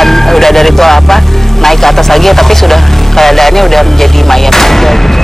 akan udah dari ritual apa naik ke atas lagi tapi sudah keadaannya udah menjadi mayat juga gitu.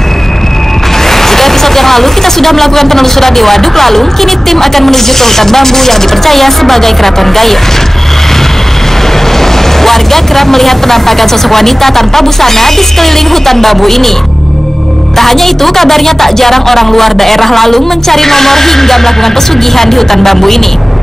Jika episode yang lalu kita sudah melakukan penelusuran di Waduk Lalung, kini tim akan menuju ke hutan bambu yang dipercaya sebagai keraton gaib. Warga kerap melihat penampakan sosok wanita tanpa busana di sekeliling hutan bambu ini. Tak hanya itu, kabarnya tak jarang orang luar daerah Lalung mencari nomor hingga melakukan pesugihan di hutan bambu ini.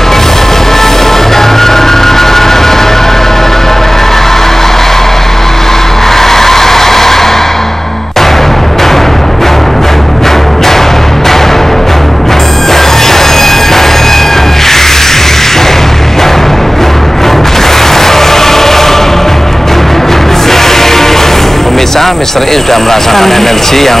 Mr. E sudah merasakan energi yang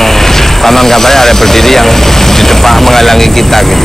konon katanya ada berdiri yang di depan menghalangi kita gitu.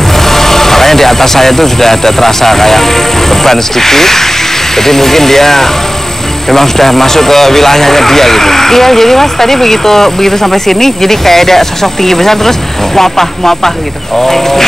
Makanya di atas saya itu sudah ada terasa kayak beban sedikit. Jadi mungkin dia memang sudah masuk ke wilayahnya dia gitu. Iya jadi mas tadi begitu begitu sampai sini jadi kayak ada sosok tinggi besar terus mau apa mau apa gitu. Oh. Kayak gitu.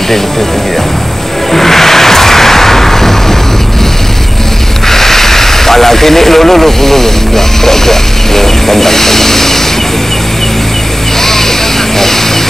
Gede-gede tinggi ya. Apalagi ini lu lu lu lu lu gerak gerak gerak. Lu, bentar.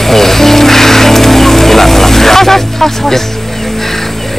Oh. Hilang, hilang, mas. Ya.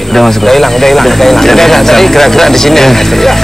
Udah masuk. Udah hilang, udah hilang, udah hilang. Udah hilang. Tadi gerak-gerak di sini. Ya.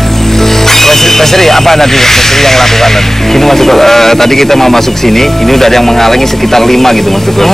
Mas Sri, apa tadi Mas Sri yang lakukan tadi? Ini Mas Tukul, eh, tadi kita mau masuk sini, ini udah ada yang menghalangi sekitar lima gitu Mas Tukul.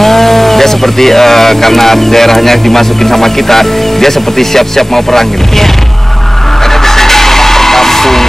Dia seperti eh, karena daerahnya dimasukin sama kita, dia seperti siap-siap mau perang gitu. Iya.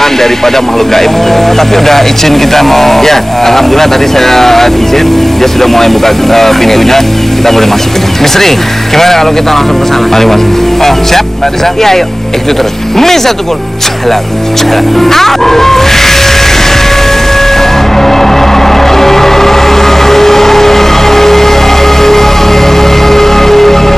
Perkampungan daripada makhluk gaib. Oh, tapi udah izin kita mau. Ya, alhamdulillah tadi saya izin, dia sudah mulai buka eh, pintunya, kita boleh masuk. Misteri, gimana kalau kita langsung ke sana? Mari Mas. Oh, siap, Mbak Risa? Iya yuk. Itu terus. Misa tukul. Jalan, jalan.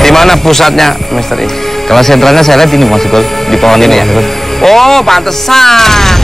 Di mana pusatnya, Misteri? Kalau sentralnya saya lihat ini Mas Tukul, di pohon ini ya. Oh, pantesan.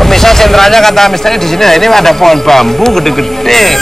Pemirsa sentralnya kata Misteri di sini. Nah, ini ada pohon bambu gede-gede.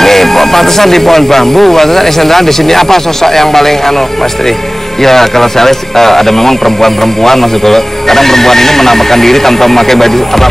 Ini pantesan di pohon bambu, pantesan di sentral di sini apa sosok yang paling anu, Misteri? Ya kalau saya lihat eh, ada memang perempuan-perempuan Mas Tukul. Kadang perempuan ini menampakkan diri tanpa memakai baju apa.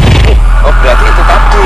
Oh, berarti itu tadi.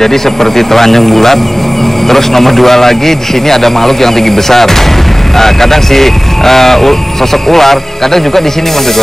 Jadi seperti telanjang bulat. Terus nomor dua lagi di sini ada makhluk yang tinggi besar. Nah, kadang si eh, ul- sosok ular, kadang juga di sini Mas Dul.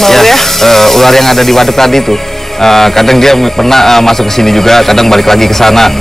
Mau ya? eh, ular yang ada di waduk tadi tuh. Eh, kadang dia pernah eh, masuk ke sini juga, kadang balik lagi ke sana.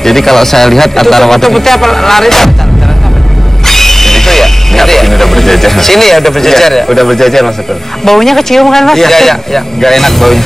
Jadi kalau saya lihat Itu antara waduk putih apa lari itu? Itu ya? Ya, Itu ya? ini udah berjajar. Sini ya udah berjajar ya? Udah berjajar Mas Dul. Baunya kecium kan mas? Iya, iya, iya. Gak enak baunya.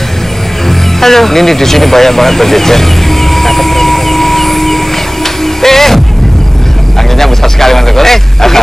Aduh. Ini di sini banyak banget berjajar.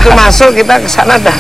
Begitu masuk kita ke sana dah.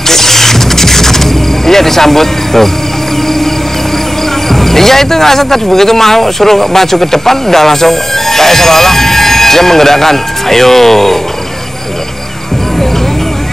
Iya disambut. Tuh. Iya itu ngerasa tadi begitu mau suruh maju ke depan udah langsung kayak seolah-olah dia menggerakkan. Ayo.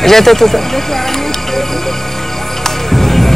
Iya itu itu.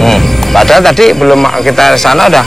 Hmm. Padahal tadi belum kita ke sana udah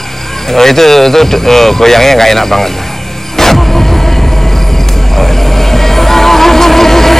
oh, itu itu eh, goyangnya nggak enak banget.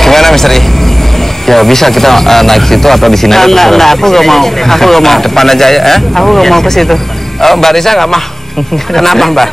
Gimana misteri? Ya bisa kita eh, naik situ atau di sini Enggak, aja, enggak, enggak, aku gak mau. Aku gak mau. Nah, depan aja ya. Eh? Aku gak mau ke situ. Oh, Mbak Risa nggak mah. Kenapa Mbak?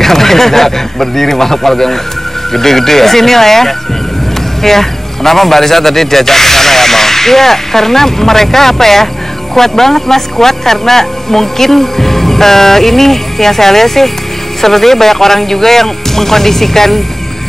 Karena kita berdiri makhluk-makhluk yang Gede-gede ya. Ke sini lah ya. Iya. Kenapa Mbak Risa tadi diajak ke sana ya mau? Iya, karena mereka apa ya? Kuat banget Mas, kuat karena mungkin eh, ini yang saya lihat sih sepertinya banyak orang juga yang mengkondisikan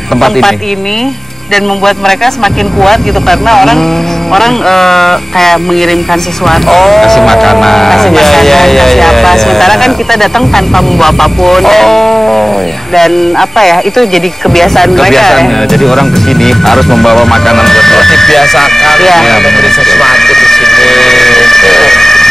Tempat ini. Dan membuat mereka semakin kuat gitu karena orang orang eh, kayak mengirimkan sesuatu. kasih makanan. kasih Iya, makanan, iya, iya, kasih iya, apa. iya. Sementara kan kita datang tanpa membawa apa pun dan, Oh, ya. dan apa ya itu jadi kebiasaan, mereka. kebiasaan ya. ya. jadi orang ke sini harus membawa makanan buat mereka. Dibiasakan Iya. ya, memberi sesuatu di sini.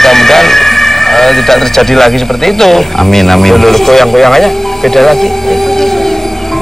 Udah supaya tidak terjadi lagi seperti itu. Amin, amin. Dulu goyang-goyangannya beda lagi.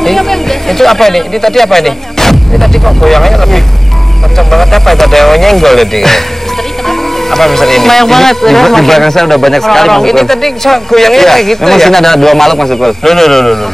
Eh, itu apa ini? Ini tadi apa ini? Ini tadi kok goyangannya lebih kencang banget apa? Itu ada yang nyenggol tadi. Apa mister ini? Banyak banget. Di, di makin- belakang saya udah banyak sekali. Mas Ini tadi goyangnya Iya, kayak gitu memang ya? sini ada dua makhluk Mas Ukul. Loh, loh, loh, loh, loh.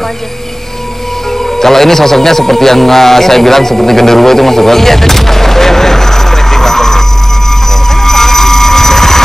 Kalau ini sosoknya seperti yang uh, saya bilang seperti genderuwo itu Mas Ukul. Iya tadi goyangnya.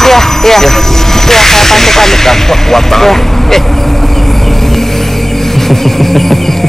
Iya, iya. Iya, kayak pasukan. Wah, kuat banget. Eh.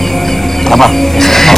Apa?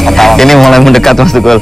Ketawa. Ini mulai mendekat Mas Ukul.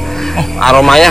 Aromanya.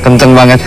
Kenceng banget.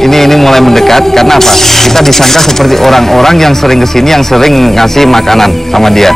Ini ini mulai mendekat karena apa? Kita disangka seperti orang-orang yang sering ke sini yang sering ngasih makanan sama dia.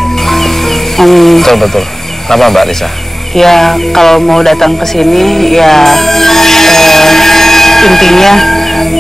Hmm, Betul, betul. Kenapa Mbak Risa? ya kalau mau datang ke sini ya eh, intinya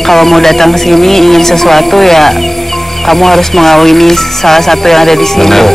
kalau mau datang ke sini ingin sesuatu ya kamu harus mengawini salah satu yang ada di sini. Benar.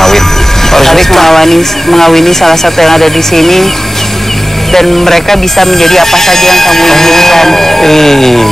Kawin. Harus Harus nikah. mengawini mengawini salah satu yang ada di sini dan mereka bisa menjadi apa saja yang kamu inginkan. Ih.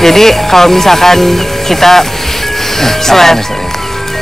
Jadi kalau misalkan kita Apa, selera, Mister?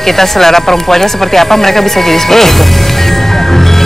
kita selera perempuannya seperti apa, mereka bisa jadi seperti Hmm. itu.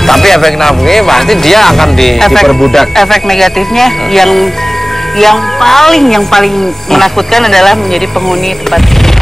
Tapi efek nafkahnya pasti dia akan di, Efek, diperbudak. efek negatifnya yang yang paling yang paling menakutkan adalah menjadi penghuni tempat ini.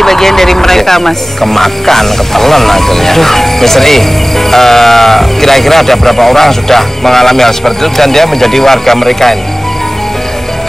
Jadi bagian dari mereka, Mas. Kemakan, ketelan akhirnya. Mister I, eh, kira-kira ada berapa orang sudah mengalami hal seperti itu dan dia menjadi warga mereka ini?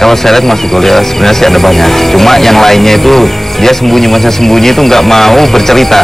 Kalau saya lihat Mas Ukul ya sebenarnya sih ada banyak. Cuma yang lainnya itu dia sembunyi, maksudnya sembunyi itu nggak mau bercerita.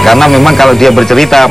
Karena memang kalau dia bercerita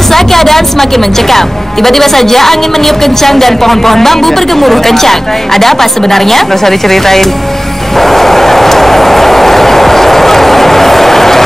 Pemirsa, keadaan semakin mencekam. Tiba-tiba saja angin meniup kencang dan pohon-pohon bambu bergemuruh kencang. Ada apa sebenarnya? Nggak usah diceritain.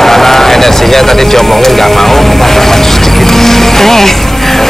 Karena energinya tadi diomongin nggak mau, maju sedikit.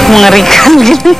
Mengerikan gitu.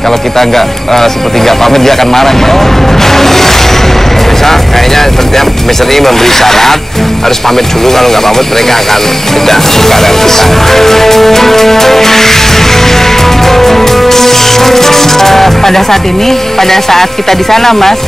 kalau kita nggak eh, seperti nggak pamit dia akan marah. Bisa, kayaknya sepertinya Mister I memberi syarat harus pamit dulu kalau nggak pamit mereka akan tidak suka dengan kita. Eh, pada saat ini, pada saat kita di sana, Mas,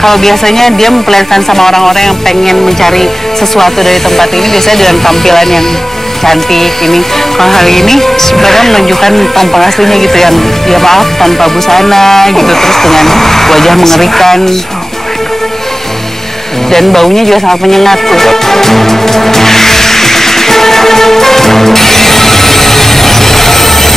kalau biasanya dia memperlihatkan sama orang-orang yang pengen mencari sesuatu dari tempat ini, biasanya dengan tampilan yang cantik ini. Kalau hari ini, mereka menunjukkan tampang aslinya gitu yang ya maaf tanpa busana gitu, terus dengan wajah mengerikan dan baunya juga sangat menyengat tuh.